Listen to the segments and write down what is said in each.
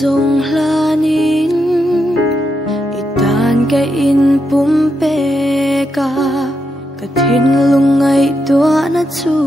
zong lanin itan ka in pumpe ka kathin lungai tua na chu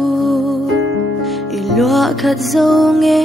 ilua khat zong e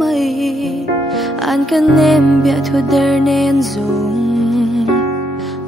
mai an kan nem bia thu der nen zong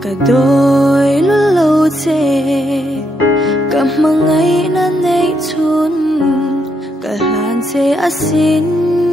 ka doi lu lo che ka mangai na nei chun. Ka hlan che asin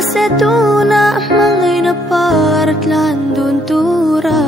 ma se tu na mangai dun tura.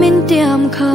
Mintiam ka.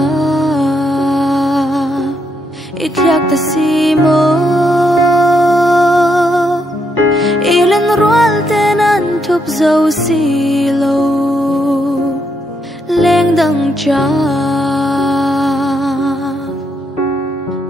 Itlak ityak ta si mo ilan rual tenan tup zau silo. Leng dang cha.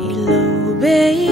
Ilo bay.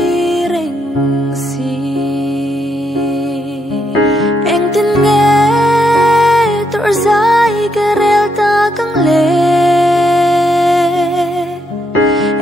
Ở dài cái rel ta căng lệ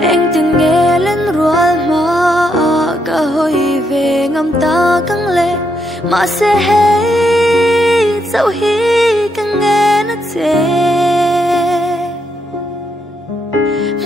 anh từng nghe lên rual mà cả hồi về ngâm ta căng lệ mà sẽ hay dẫu hi càng nghe nó thế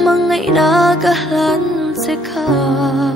mà ngày đã cả lần sẽ khóc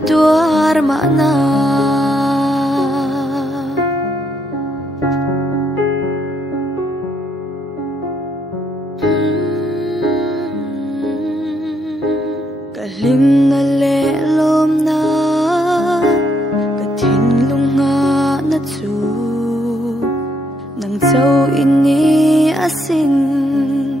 asin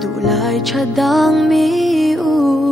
du lai cha dang mi u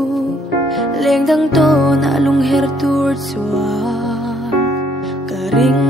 leng dang to na lung her tur chuan ka ring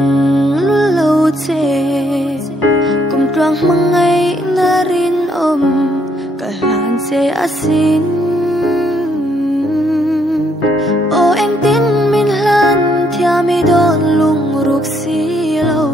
lu lo che. Kum twang mangai na rin om. Ka lan che asin o eng tin min lan thia mi don lung ruk si lo.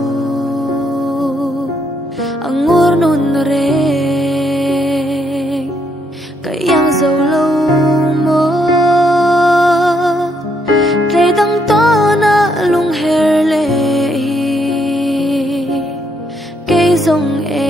Angur nun re. Cái yang dâu lâu cây rong e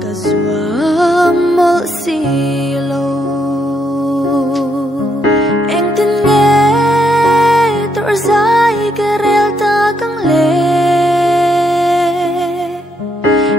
cả dùa mơ si lâu anh tin nghe tor dài cái rel ta căng lệ.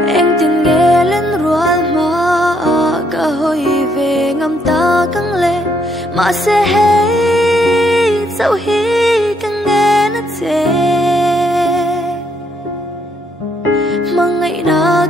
Anh tin nghe lên rual mà cả hồi về ngâm ta căng lệ. Mà sẽ hết dẫu hết?